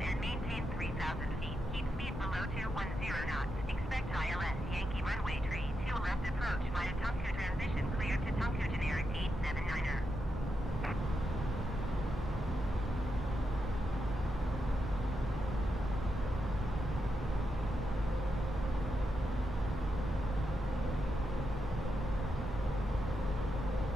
And maintain 3,000 feet. Keep speed below 210 knots. Expect ILS Yankee runway tree 2 left approach via Tunku transition clear to Tunku generic 879er.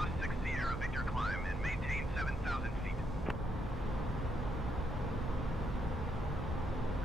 Airbus 6 Sierra Victor climb and maintain 7,000 feet.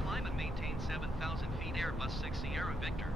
Climb and maintain 7,000 feet Airbus 6 Sierra Victor.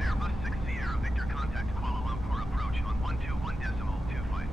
Airbus 6 Sierra Victor contact Kuala Lumpur approach on 121 decimal 25.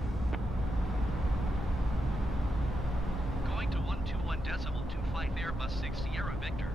Going to 121 decimal 25 Airbus 6 Sierra Victor.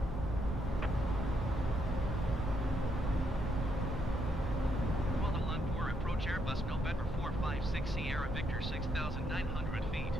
Kuala Lumpur approach Airbus November 456 Sierra Victor 6,900 feet.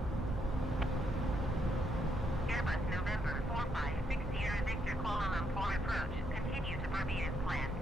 Airbus November 456 Sierra Victor Kuala Lumpur approach. Continue to Bermuda as planned.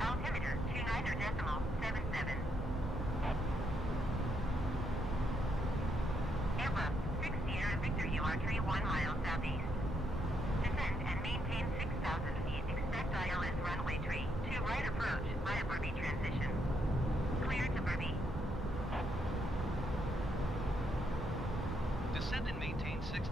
Altimeter 29er decimal 77.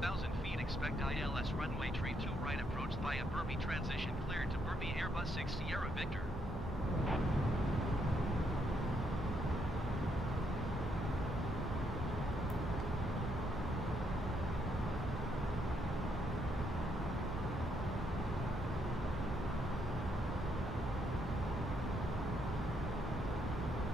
1,000 feet, expect ILS runway tree 2 right approached by a Burmese transition cleared to Burby Airbus 6 Sierra Victor.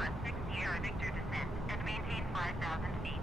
Airbus 6 Sierra Victor descend and maintain 5,000 feet.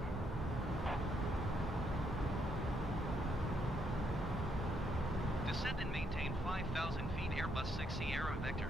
Descend and maintain 5,000 feet. Airbus 6 Sierra Victor.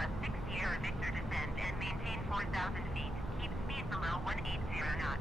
Descend and maintain 4,000 feet. Keep speed below 180 knots.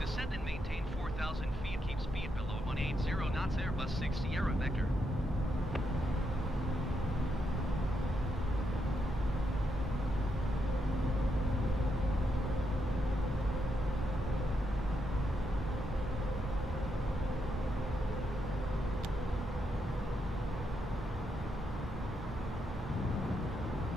Descend and maintain 4,000 feet. Keep speed below 180 knots. Airbus 6 Sierra Victor.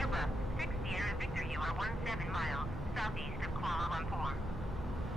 Airbus 6 Sierra Victor, you are 17 miles southeast of Kuala Lumpur.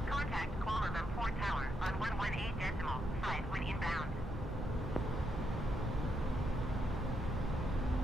Contact Kuala Lumpur Tower on 118 decimal 5 when inbound.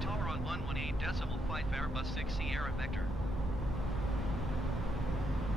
Tower on 118 decimal 5 Airbus 6 Sierra Victor.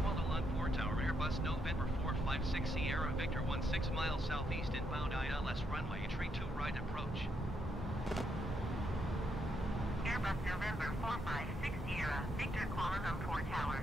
Kuala Lumpur Tower Airbus November 456 Sierra Victor 16 miles southeast inbound ILS runway tree 2 right approach. November 456 Sierra Victor Kuala Lumpur Tower.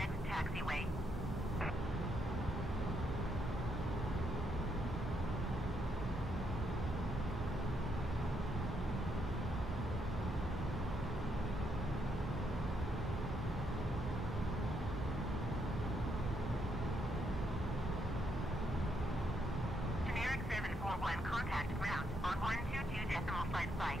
Contact ground on 122 decimal flight flight.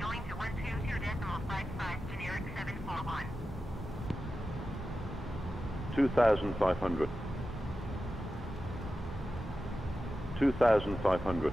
Going to 122 decimal flight five, generic 741. 2,500. 2,500.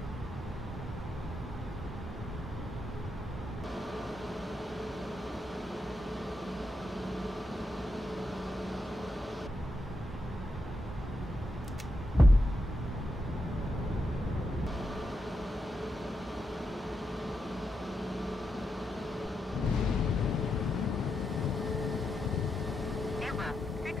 Airbus 6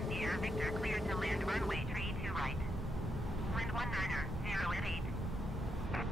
Victor cleared to land runway tree to right. Wind 19er, 0 at 8.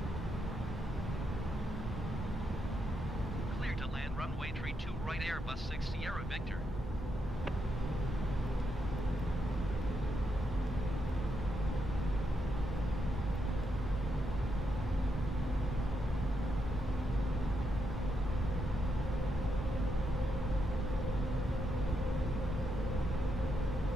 Clear to land runway tree 2 right Airbus 6 Sierra Victor.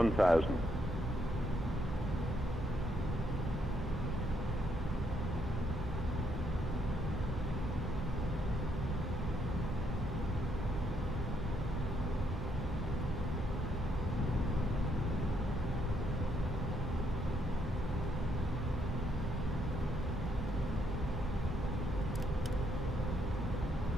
One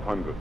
500,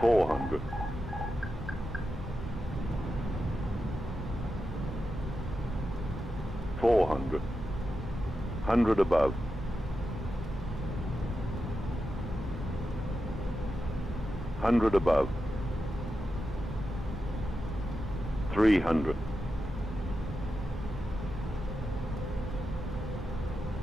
400, 400, 100 above, 100 above, 300,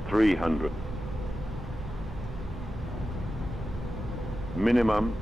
300. Minimum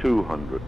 200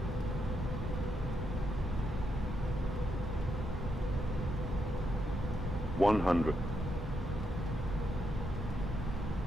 100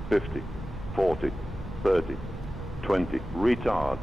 50 40 30 20 retard.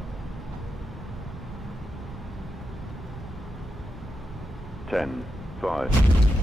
10 5